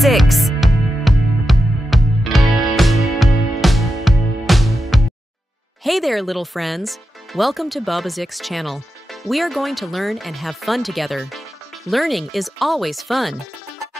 six, Hey there, little friends. Welcome to BoboZix's channel. We are going to learn and have fun together. Learning is always fun.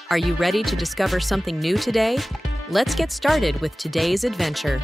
Are you ready to discover something new today? Let's get started with today's adventure.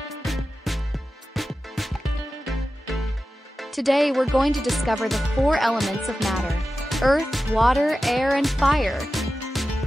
Today, we're going to discover the four elements of matter earth, water, air, and fire.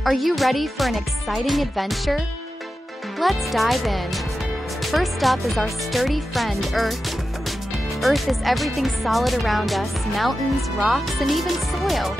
Are you ready for an exciting adventure? Let's dive in. First up is our sturdy friend, Earth. Earth is everything solid around us mountains, rocks, and even soil.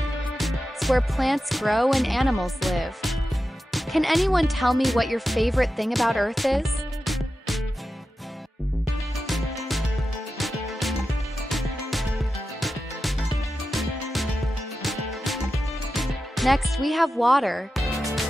It's where plants grow and animals live. Can anyone tell me what your favorite thing about Earth is? Next, we have water.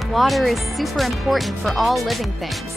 Water is super important for all living things.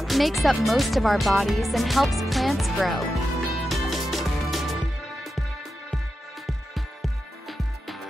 It makes up most of our bodies and helps plants grow.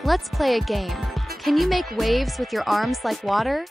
Let's play a game. Can you make waves with your arms like water?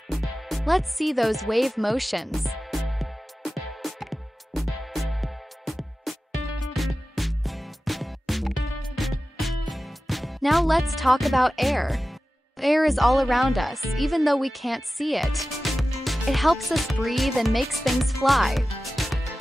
Let's see those wave motions. Now let's talk about air. Air is all around us, even though we can't see it. It helps us breathe and makes things fly.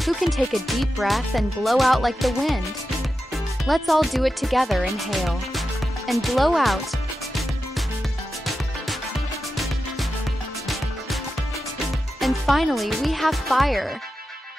Who can take a deep breath and blow out like the wind? Let's all do it together. Inhale and blow out. And finally, we have fire.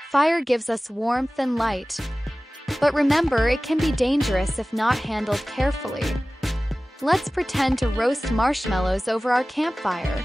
Fire gives us warmth and light. But remember, it can be dangerous if not handled carefully. Let's pretend to roast marshmallows over our campfire.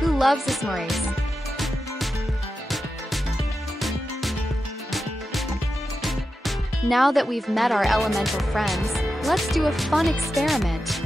Who loves this, Maurice? Now that we've met our elemental friends, let's do a fun experiment.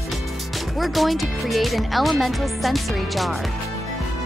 We're going to create an elemental sensory jar.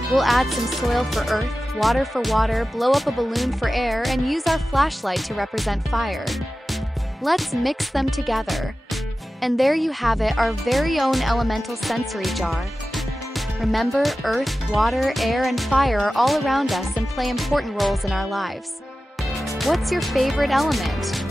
We'll add some soil for earth, water for water, blow up a balloon for air, and use our flashlight to represent fire. Let's mix them together. And there you have it, our very own elemental sensory jar. Remember, earth, water, air, and fire are all around us and play important roles in our lives. What's your favorite element?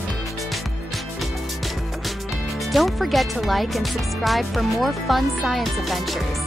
Don't forget to like and subscribe for more fun science adventures.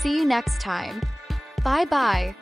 See you next time. Bye bye.